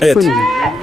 Evet.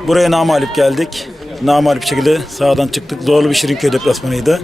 Buraya namalip geldik. Namalip şekilde sahadan çıktık. Zorlu bir Şirinköy deplasmanıydı.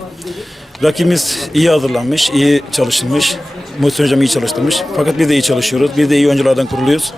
Rakibimiz iyi hazırlanmış, iyi çalışılmış. Muhsin Hocam iyi çalıştırmış. Fakat biz de iyi çalışıyoruz. Biz de iyi oyunculardan kuruluyoruz.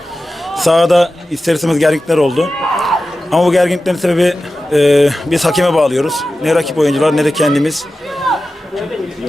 Sahada ister istemez gerginlikler oldu. Ama bu gerginliklerin sebebi e, biz hakeme bağlıyoruz. Ne rakip oyuncular ne de kendimiz.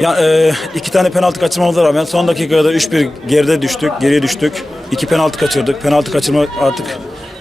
Ya, e, iki tane penaltı kaçırmamıza rağmen son dakikada 3-1 geride düştük, geriye düştük. İki penaltı kaçırdık. Penaltı kaçırma artık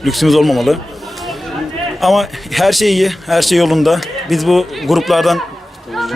lüksümüz olmamalı. Ama her şey iyi, her şey yolunda. Biz bu gruplardan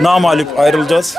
namalip ayrılacağız.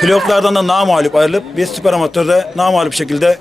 Playoff'lardan da namalip ayrılıp biz süper amatörde namalip şekilde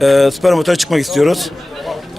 e, süper amatöre çıkmak istiyoruz.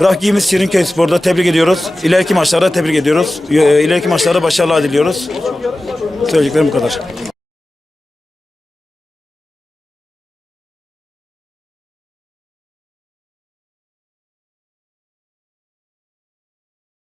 Rakibimiz Şirinköy Spor'da tebrik ediyoruz. İleriki maçlarda tebrik ediyoruz. E, İleriki maçlarda başarılar diliyoruz. Söyleyeceklerim bu kadar.